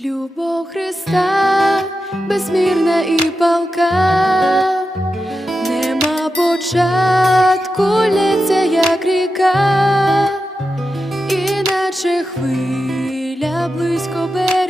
Любов Христа безмірна і палка, нема початку, лється, як ріка, іначе хвиля близько берегів,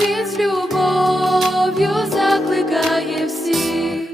він з любов'ю закликає всіх.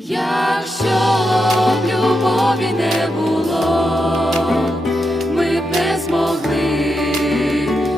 Якщо б любові не було, ми б не змогли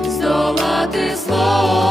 здолати зло,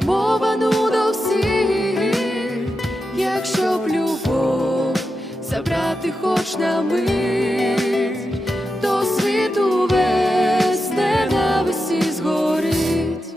спрямовану до всіх, якщо б любов забрати хоч на мить, то світу весь ненависті згорить.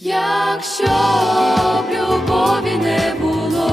Якщо б любові не було,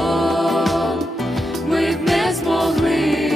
ми б не змогли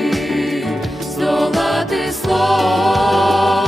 здолати зло,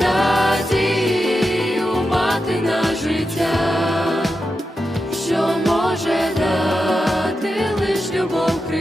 надію мати на життя,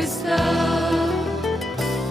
Христа.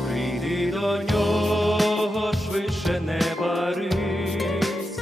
Прийди до нього, швидше не барись,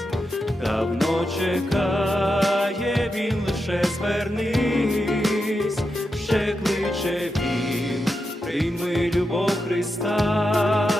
давно чекає він, лише звернись, ще кличе він, прийми любов Христа,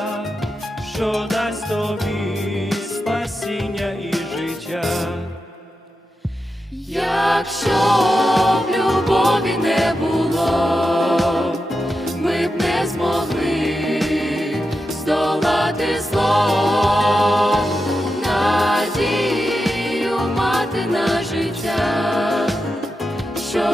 що дасть тобі спасіння і життя. Якщо б любові не було,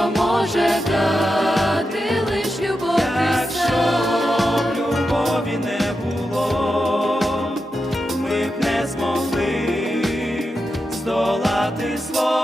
що може дати лиш любов Якщо б любові не було, ми б не змогли здолати зло.